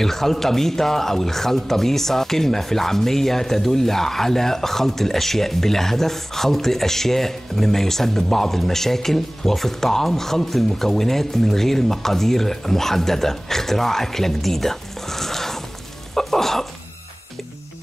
الخلطبيطة أو الخلطبيصة كلمة في العامية تدل على خلط الأشياء بلا هدف خلط أشياء مما يسبب بعض المشاكل وفي الطعام خلط المكونات من غير مقادير محددة. اختراع أكلة جديدة.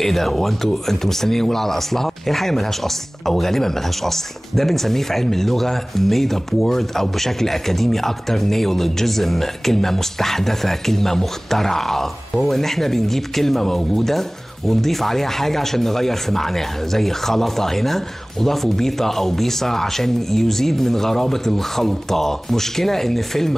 إيه ده هو أنتوا أنتوا مستنيين نقول على أصلها؟ هي الحقيقة ملهاش أصل أو غالبا ملهاش أصل. ده بنسميه في علم اللغة made up word أو بشكل أكاديمي أكتر neologism كلمة مستحدثة كلمة مخترعة. وهو إن إحنا بنجيب كلمة موجودة ونضيف عليها حاجة عشان نغير في معناها زي خلطة هنا وضافوا بيطة أو بيصة عشان يزيد من غرابة الخلطة. مشكلة إن فيلم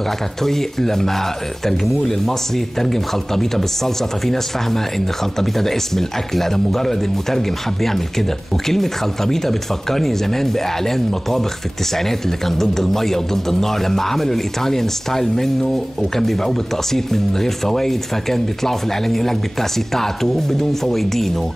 راتاتوي لما ترجموه للمصري ترجم خلطبيطة بالصلصة ففي ناس فاهمة إن خلطبيطة ده اسم الأكلة ده مجرد المترجم حب يعمل كده. وكلمة خلطبيطة بتفكرني زمان بإعلان مطابخ في التسعينات اللي كان ضد المية وضد النار لما عملوا الإيطاليان ستايل منه وكان بيبيعوه بالتقسيط من غير فوائد فكان بيطلعوا في الإعلان يقول لك بالتقسيطاتو بدون فوائدينو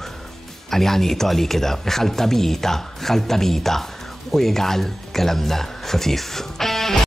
قال يعني إيطالي كده. خلطبيتا خلطبيتا ويجعل كلامنا خفيف.